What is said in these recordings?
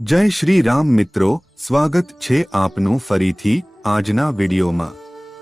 જય શ્રી રામ મિત્રો, સ્વાગત છે આપનું ફરીથી આજના વિડીયોમાં.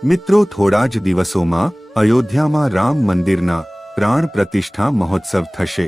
મિત્રો, થોડા જ દિવસોમાં અયોધ્યામાં રામ મંદિરના પ્રાણ પ્રતિષ્ઠા મહોત્સવ થશે.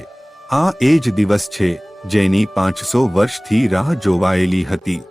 આ એ જ દિવસ છે જેની પાંચસો વર્ષથી રાહ જોવાયેલી હતી.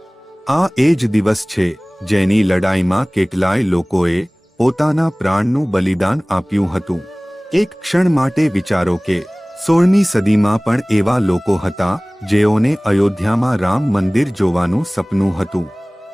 આ એ જ દિવસ છે જેની લડાઈમાં કેટલાય લોકોએ પોતાના પ્રાણનું બલિદાન આપ્યું હતું. એક ક્ષણ માટે વિચારો કે, સોળમી સદીમાં પણ એવા લોકો હતા જેઓને અયોધ્યામાં રામ મંદિર જોવાનું સપનું હતું.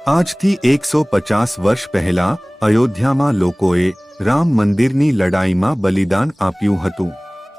આજથી એકસો પચાસ વર્ષ પહેલા અયોધ્યામાં લોકોએ રામ મંદિરની લડાઈમાં બલિદાન આપ્યું હતું.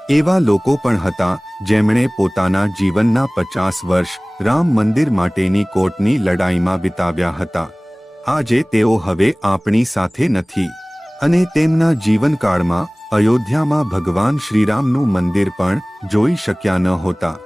એવા લોકો પણ હતા જેમણે પોતાના જીવનના પચાસ વર્ષ રામ મંદિર માટેની કોર્ટની લડાઈમાં વિતાવ્યા હતા. આજે તેઓ હવે આપણી સાથે નથી. અને તેમના જીવનકાળમાં અયોધ્યામાં ભગવાન શ્રીરામનું મંદિર પણ જોઈ શક્યા ન હોતા.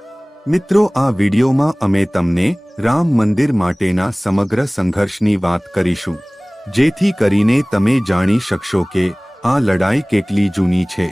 મિત્રો, આ વિડીયોમાં અમે તમને રામ મંદિર માટેના સમગ્ર સંઘર્ષની વાત કરીશું, જેથી કરીને તમે જાણી શકશો કે આ લડાઈ કેટલી જૂની છે.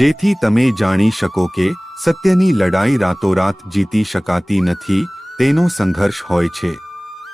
જેથી તમે જાણી શકો કે સત્યની લડાઈ રાતોરાત જીતી શકાતી નથી, તેનો સંઘર્ષ હોય છે.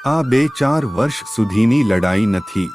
આ બે ચાર વર્ષ સુધીની લડાઈ નથી,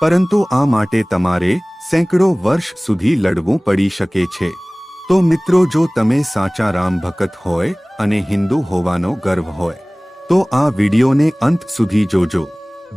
પરંતુ આ માટે તમારે સેંકડો વર્ષ સુધી લડવું પડી શકે છે. તો મિત્રો, જો તમે સાચા રામ ભક્ત હોય અને હિન્દુ હોવાનો ગર્વ હોય, તો આ વિડીયોને અંત સુધી જોજો,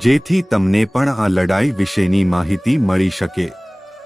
જેથી તમને પણ આ લડાઈ વિશેની માહિતી મળી શકે.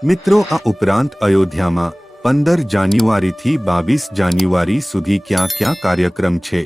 મિત્રો, આ ઉપરાંત અયોધ્યામાં પંદર જાન્યુઆરીથી બાવીસ જાન્યુઆરી સુધી ક્યાં ક્યાં કાર્યક્રમ છે,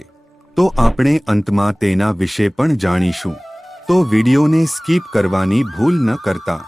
તો આપણે અંતમાં તેના વિશે પણ જાણીશું. તો વિડીયોને સ્કીપ કરવાની ભૂલ ન કરતા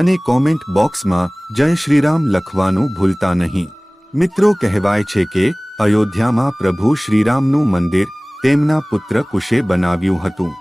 અને કોમેન્ટ બોક્સમાં જય શ્રીરામ લખવાનું ભૂલતા નહીં. મિત્રો કહેવાય છે કે અયોધ્યામાં પ્રભુ શ્રીરામનું મંદિર તેમના પુત્ર કુશે બનાવ્યું હતું.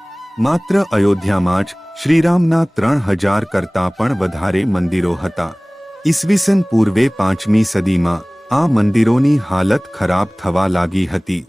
માત્ર અયોધ્યામાં જ શ્રીરામના ત્રણ હજાર કરતાં પણ વધારે મંદિરો હતા. ઈસવીસન પૂર્વે પાંચમી સદીમાં આ મંદિરોની હાલત ખરાબ થવા લાગી હતી.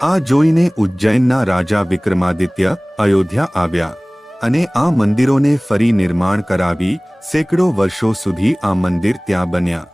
આ જોઈને ઉજ્જૈનના રાજા વિક્રમાદિત્ય અયોધ્યા આવ્યા અને આ મંદિરોને ફરી નિર્માણ કરાવી સેંકડો વર્ષો સુધી આ મંદિર ત્યાં બન્યા.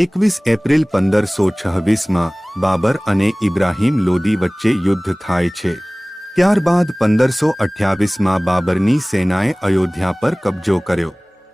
એકવીસ એપ્રિલ પંદરસો છવ્વીસમાં બાબર અને ઇબ્રાહિમ લોદી વચ્ચે યુદ્ધ થાય છે. ત્યારબાદ પંદરસો અઠ્યાવીસમાં બાબરની સેનાએ અયોધ્યા પર કબજો કર્યો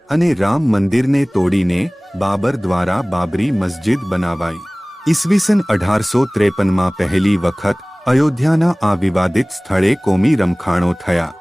અને રામ મંદિરને તોડીને બાબર દ્વારા બાબરી મસ્જિદ બનાવાઈ. ઈસવીસન અઢારસો ત્રેપનમાં પહેલી વખત અયોધ્યાના આ વિવાદિત સ્થળે કોમી રમખાણો થયા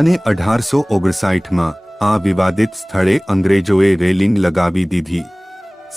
અને અઢારસો ઓગણસાઠમાં આ વિવાદિત સ્થળે અંગ્રેજોએ રેલિંગ લગાવી દીધી.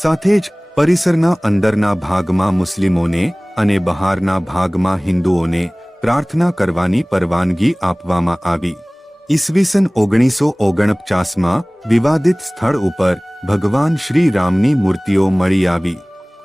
સાથે જ પરિસરના અંદરના ભાગમાં મુસ્લિમોને અને બહારના ભાગમાં હિન્દુઓને પ્રાર્થના કરવાની પરવાનગી આપવામાં આવી. ઈસવીસન ઓગણીસો ઓગણપચાસમાં વિવાદિત સ્થળ ઉપર ભગવાન શ્રી રામની મૂર્તિઓ મળી આવી.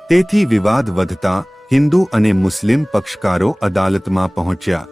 તેથી વિવાદ વધતા હિન્દુ અને મુસ્લિમ પક્ષકારો અદાલતમાં પહોંચ્યા.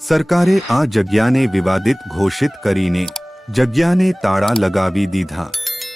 સરકારે આ જગ્યાને વિવાદિત ઘોષિત કરીને જગ્યાને તાળા લગાવી દીધા.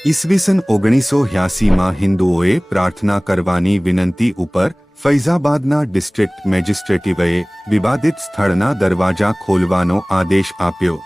ઈસવીસન ઓગણીસો હ્યાસીમાં હિન્દુઓએ પ્રાર્થના કરવાની વિનંતી ઉપર ફૈઝાબાદના ડિસ્ટ્રિક્ટ મેજિસ્ટ્રેટિવએ વિવાદિત સ્થળના દરવાજા ખોલવાનો આદેશ આપ્યો.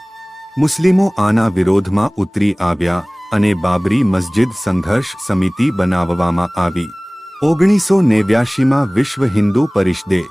મુસ્લિમો આના વિરોધમાં ઉતરી આવ્યા અને બાબરી મસ્જિદ સંઘર્ષ સમિતિ બનાવવામાં આવી. ઓગણીસો નેવ્યાશીમાં વિશ્વ હિન્દુ પરિષદે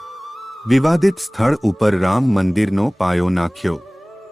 વિવાદિત સ્થળ ઉપર રામ મંદિરનો પાયો નાખ્યો.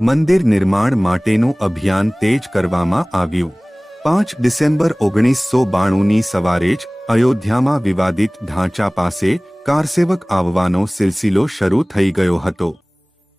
મંદિર નિર્માણ માટેનું અભિયાન તેજ કરવામાં આવ્યું. પાંચ ડિસેમ્બર ઓગણીસો બાણુંની સવારે જ અયોધ્યામાં વિવાદિત ઢાંચા પાસે કારસેવક આવવાનો સિલસિલો શરૂ થઈ ગયો હતો.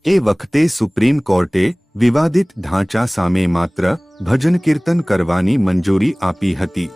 એ વખતે સુપ્રીમ કોર્ટે વિવાદિત ઢાંચા સામે માત્ર ભજન કીર્તન કરવાની મંજૂરી આપી હતી.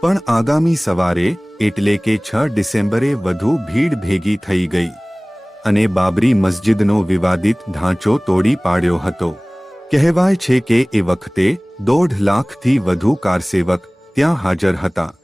પણ આગામી સવારે એટલે કે છ ડિસેમ્બરે વધુ ભીડ ભેગી થઈ ગઈ અને બાબરી મસ્જિદનો વિવાદિત ઢાંચો તોડી પાડ્યો હતો. કહેવાય છે કે એ વખતે દોઢ લાખથી વધુ કારસેવક ત્યાં હાજર હતા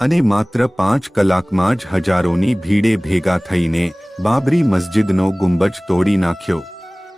અને માત્ર પાંચ કલાકમાં જ હજારોની ભીડે ભેગા થઈને બાબરી મસ્જિદનો ગુંબજ તોડી નાખ્યો.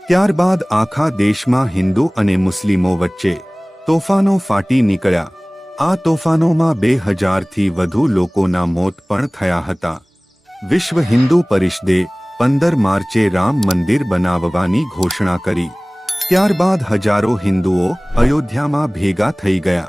ત્યારબાદ આખા દેશમાં હિન્દુ અને મુસ્લિમો વચ્ચે તોફાનો ફાટી નીકળ્યા. આ તોફાનોમાં બે હજારથી વધુ લોકોના મોત પણ થયા હતા. વિશ્વ હિન્દુ પરિષદે પંદર માર્ચે રામ મંદિર બનાવવાની ઘોષણા કરી. ત્યારબાદ હજારો હિન્દુઓ અયોધ્યામાં ભેગા થઈ ગયા.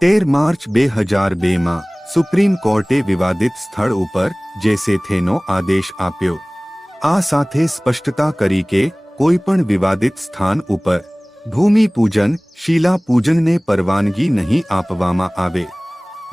તેર માર્ચ બે હજાર બેમાં સુપ્રીમ કોર્ટે વિવાદિત સ્થળ ઉપર જેસેથેનો આદેશ આપ્યો. આ સાથે સ્પષ્ટતા કરી કે કોઈ વિવાદિત સ્થાન ઉપર ભૂમિ પૂજન, શિલા પૂજનને પરવાનગી નહીં આપવામાં આવે.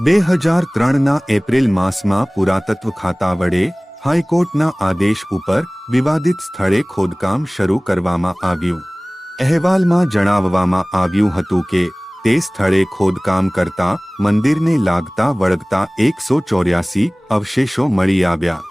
બે હજાર ત્રણના એપ્રિલ માસમાં પુરાતત્વ ખાતા વડે હાઈકોર્ટના આદેશ ઉપર વિવાદિત સ્થળે ખોદકામ શરૂ કરવામાં આવ્યું. અહેવાલમાં જણાવવામાં આવ્યું હતું કે, તે સ્થળે ખોદકામ કરતા, મંદિરને લાગતા વળગતા એકસો ચોર્યાસી અવશેષો મળી આવ્યા.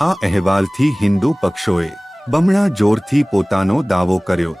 આ અહેવાલથી હિન્દુ પક્ષોએ બમણા જોરથી પોતાનો દાવો કર્યો.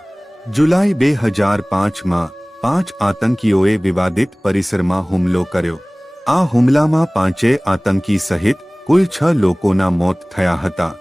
જુલાઈ બે હજાર પાંચમાં પાંચ આતંકીઓએ વિવાદિત પરિસરમાં હુમલો કર્યો. આ હુમલામાં પાંચે આતંકી સહિત કુલ છ લોકોના મોત થયા હતા.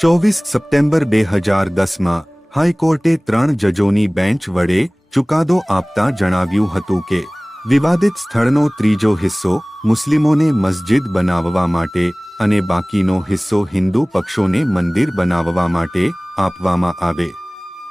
ચોવીસ સપ્ટેમ્બર બે હજાર દસમાં હાઈકોર્ટે ત્રણ જજોની બેન્ચ વડે ચુકાદો આપતા જણાવ્યું હતું કે, વિવાદિત સ્થળનો ત્રીજો હિસ્સો મુસ્લિમોને મસ્જિદ બનાવવા માટે અને બાકીનો હિસ્સો હિન્દુ પક્ષોને મંદિર બનાવવા માટે આપવામાં આવે.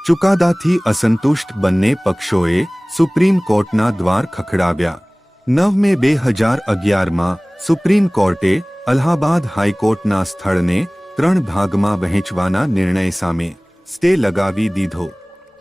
ચુકાદાથી અસંતુષ્ટ બંને પક્ષોએ સુપ્રીમ કોર્ટના દ્વાર ખખડાવ્યા. નવ મે બે હજાર અગિયારમાં સુપ્રીમ કોર્ટે અલ્હાબાદ હાઈકોર્ટના સ્થળને ત્રણ ભાગમાં વહેંચવાના નિર્ણય સામે સ્ટે લગાવી દીધો.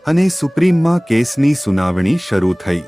અને સુપ્રીમમાં કેસની સુનાવણી શરૂ થઈ.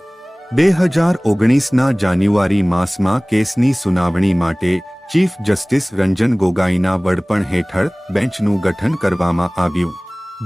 બે હજાર ઓગણીસના જાન્યુઆરી માસમાં કેસની સુનાવણી માટે ચીફ જસ્ટિસ રંજન ગોગાઈના વડપણ હેઠળ બેન્ચનું ગઠન કરવામાં આવ્યું.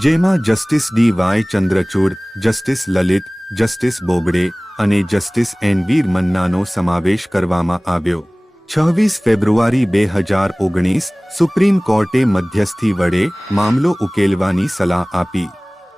જેમાં justice D Y Chandrachud, justice Lalit, justice Bobde અને જસ્ટિસ એન વીર મન્નાનો સમાવેશ કરવામાં આવ્યો. છવ્વીસ ફેબ્રુઆરી બે હજાર ઓગણીસ સુપ્રીમ કોર્ટે મધ્યસ્થી વડે મામલો ઉકેલવાની સલાહ આપી.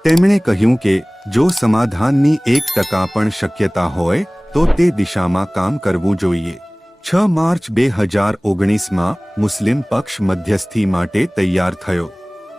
તેમણે કહ્યું કે, જો સમાધાનની એક ટકા પણ શક્યતા હોય, તો તે દિશામાં કામ કરવું જોઈએ. છ માર્ચ બે હજાર ઓગણીસમાં મુસ્લિમ પક્ષ મધ્યસ્થી માટે તૈયાર થયો.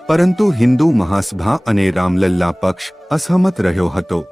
પરંતુ હિન્દુ મહાસભા અને રામલલ્લા પક્ષ અસહમત રહ્યો હતો.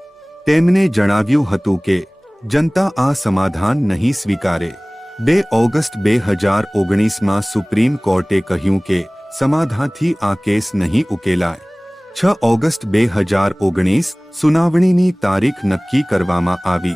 તેમણે જણાવ્યું હતું કે, જનતા આ સમાધાન નહીં સ્વીકારે. બે ઓગસ્ટ બે હજાર ઓગણીસમાં સુપ્રીમ કોર્ટે કહ્યું કે સમાધાનથી આ કેસ નહીં ઉકેલાય. છ ઓગસ્ટ બે હજાર ઓગણીસ સુનાવણીની તારીખ નક્કી કરવામાં આવી.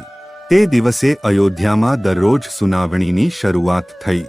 તે દિવસે અયોધ્યામાં દરરોજ સુનાવણીની શરૂઆત થઈ.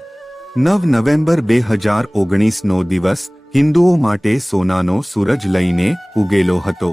નવ નવેમ્બર બે હજાર ઓગણીસનો દિવસ હિન્દુઓ માટે સોનાનો સૂરજ લઈને ઉગેલો હતો,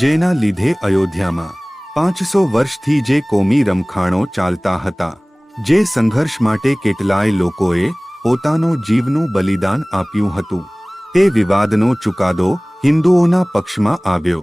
જેના લીધે અયોધ્યામાં પાંચસો વર્ષથી જે કોમી રમખાણો ચાલતા હતા. જે સંઘર્ષ માટે કેટલાય લોકોએ પોતાનો જીવનું બલિદાન આપ્યું હતું. તે વિવાદનો ચુકાદો હિન્દુઓના પક્ષમાં આવ્યો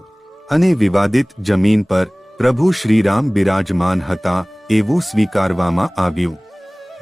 અને વિવાદિત જમીન પર પ્રભુ શ્રીરામ બિરાજમાન હતા એવું સ્વીકારવામાં આવ્યું.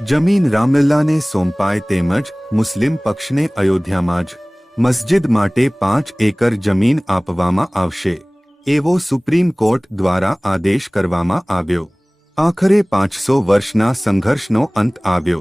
જમીન રામલલ્લાને સોંપાય તેમજ મુસ્લિમ પક્ષને અયોધ્યામાં જ મસ્જિદ માટે પાંચ એકર જમીન આપવામાં આવશે, એવો સુપ્રીમ કોર્ટ દ્વારા આદેશ કરવામાં આવ્યો. આખરે પાંચસો વર્ષના સંઘર્ષનો અંત આવ્યો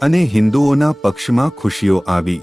અને હિન્દુઓના પક્ષમાં ખુશીઓ આવી.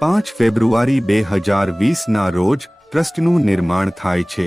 પાંચ ફેબ્રુઆરી બે હજાર વીસના રોજ ટ્રસ્ટનું નિર્માણ થાય છે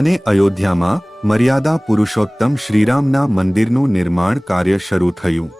અને અયોધ્યામાં મર્યાદા પુરુષોત્તમ શ્રીરામના મંદિરનું નિર્માણ કાર્ય શરૂ થયું.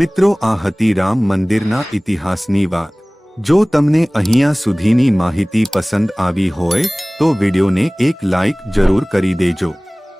મિત્રો, આ હતી રામ મંદિરના ઇતિહાસની વાત. જો તમને અહીંયા સુધીની માહિતી પસંદ આવી હોય, તો વિડીયોને એક લાઈક જરૂર કરી દેજો.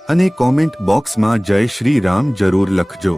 અને કોમેન્ટ બોક્સમાં જય શ્રી રામ જરૂર લખજો.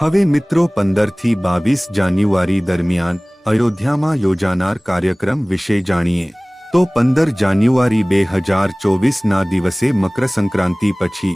હવે મિત્રો પંદરથી બાવીસ જાન્યુઆરી દરમિયાન અયોધ્યામાં યોજાનાર કાર્યક્રમ વિશે જાણીએ. તો પંદર જાન્યુઆરી બે હજાર ચોવીસના દિવસે મકર સંક્રાંતિ પછી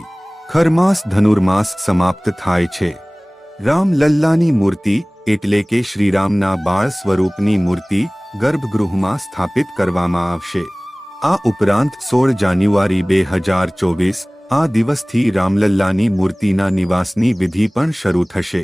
ખરમાસ ધનુર્માસ સમાપ્ત થાય છે. રામલલ્લાની મૂર્તિ એટલે કે શ્રીરામના બાળ સ્વરૂપની મૂર્તિ ગર્ભગૃહમાં સ્થાપિત કરવામાં આવશે. આ ઉપરાંત સોળ જાન્યુઆરી બે હજાર ચોવીસ આ દિવસથી રામલલ્લાની મૂર્તિના નિવાસની વિધિ પણ શરૂ થશે.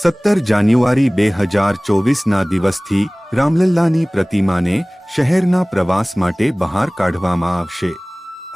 સત્તર જાન્યુઆરી બે હજાર ચોવીસના દિવસથી રામલલ્લાની પ્રતિમાને શહેરના પ્રવાસ માટે બહાર કાઢવામાં આવશે.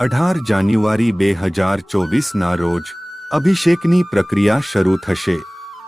અઢાર જાન્યુઆરી બે હજાર ચોવીસના રોજ અભિષેકની પ્રક્રિયા શરૂ થશે.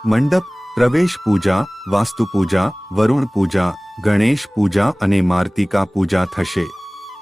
મંડપ, પ્રવેશ પૂજા વાસ્તુ પૂજા વરુણ પૂજા, ગણેશ પૂજા અને માર્તિકા પૂજા થશે.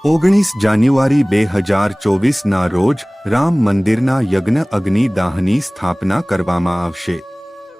ઓગણીસ જાન્યુઆરી બે હજાર ચોવીસના રોજ રામ મંદિરના યજ્ઞ અગ્નિ દાહની સ્થાપના કરવામાં આવશે.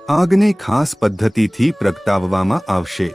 આગને ખાસ પદ્ધતિથી પ્રગટાવવામાં આવશે.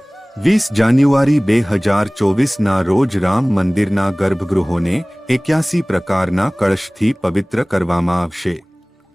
વીસ જાન્યુઆરી બે હજાર ચોવીસના રોજ રામ મંદિરના ગર્ભગૃહોને એક્યાસી પ્રકારના કળશથી પવિત્ર કરવામાં આવશે.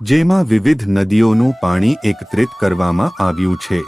જેમાં વિવિધ નદીઓનું પાણી એકત્રિત કરવામાં આવ્યું છે.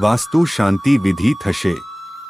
વાસ્તુ શાંતિ વિધિ થશે.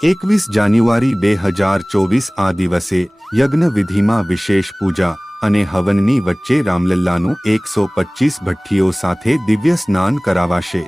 એકવીસ જાન્યુઆરી બે હજાર ચોવીસ આ દિવસે યજ્ઞ વિધિમાં વિશેષ પૂજા અને હવનની વચ્ચે રામલલ્લાનું એકસો પચીસ ભઠ્ઠીઓ સાથે દિવ્ય સ્નાન કરાવાશે.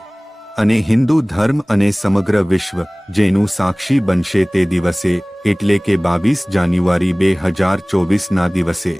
અને હિન્દુ ધર્મ અને સમગ્ર વિશ્વ જેનું સાક્ષી બનશે તે દિવસે, એટલે કે બાવીસ જાન્યુઆરી બે હજાર ચોવીસના દિવસે.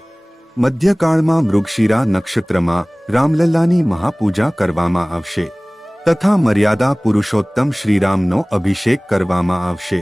મધ્યકાળમાં મૃગશિરા નક્ષત્રમાં રામલલ્લાની મહાપૂજા કરવામાં આવશે. તથા મર્યાદા પુરુષોત્તમ શ્રીરામનો અભિષેક કરવામાં આવશે.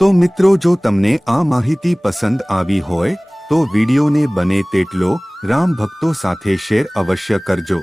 તો મિત્રો, જો તમને આ માહિતી પસંદ આવી હોય, તો વિડીયોને બને તેટલો રામ ભક્તો સાથે શેર અવશ્ય કરજો.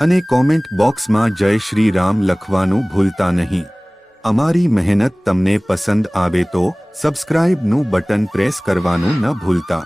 અને કોમેન્ટ બોક્સમાં જય શ્રી રામ લખવાનું ભૂલતા નહીં. અમારી મહેનત તમને પસંદ આવે તો સબસ્ક્રાઇબનું બટન પ્રેસ કરવાનું ન ભૂલતા.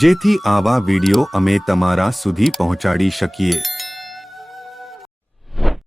જેથી આવા વીડિયો અમે તમારા સુધી પહોંચાડી શકીએ.